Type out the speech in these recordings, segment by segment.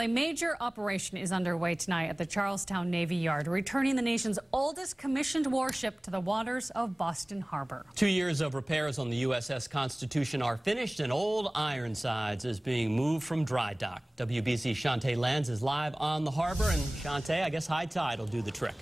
A major operation is underway tonight at the Charlestown Navy Yard, returning the nation's oldest commissioned warship to the waters of Boston Harbor. Two years of repairs on the USS Constitution are finished and Old Ironsides is being moved from dry dock. WBZ Chantee Lans is live on the harbor and Chantee, I guess high tide will do the trick.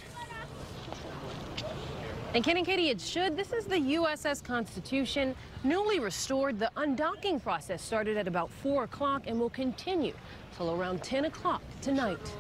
And Ken and Katie, it should. This is the USS Constitution, newly restored. The undocking process started at about 4 o'clock and will continue till around 10 o'clock tonight.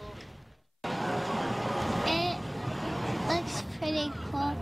It looks pretty cool.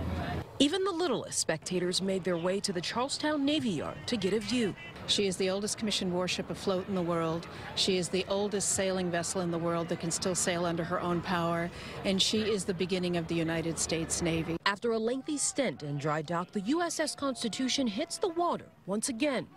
Even the littlest spectators made their way to the Charlestown Navy Yard to get a view. She is the oldest commissioned warship afloat in the world. She is the oldest sailing vessel in the world that can still sail under her own power. And she is the beginning of the United States Navy. After a lengthy stint in dry dock, the USS Constitution hits the water once again.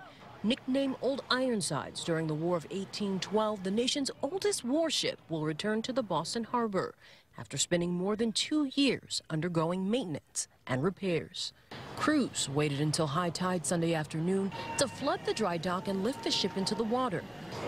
Nicknamed Old Ironsides during the War of 1812, the nation's oldest warship will return to the Boston Harbor after spending more than two years undergoing maintenance and repairs. Crews waited until high tide Sunday afternoon to flood the dry dock and lift the ship into the water.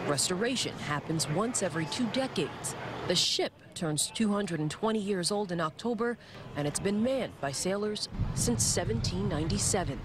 Restoration happens once every two decades. The ship turns 220 years old in October, and it's been manned by sailors since 1797.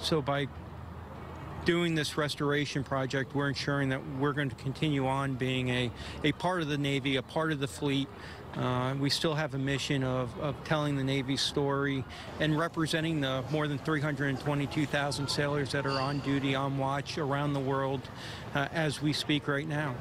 So by doing this restoration project, we're ensuring that we're going to continue on being a, a part of the Navy, a part of the fleet. Uh, we still have a mission of, of telling the Navy's story and representing the more than 322,000 sailors that are on duty, on watch around the world uh, as we speak right now.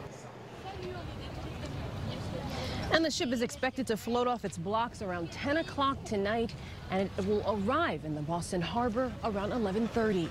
And the ship is expected to float off its blocks around 10 o'clock tonight, and it will arrive in the Boston Harbor around 1130.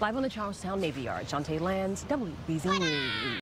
Live on the Charlestown Navy Yard, Chantee Lans, WBZ News.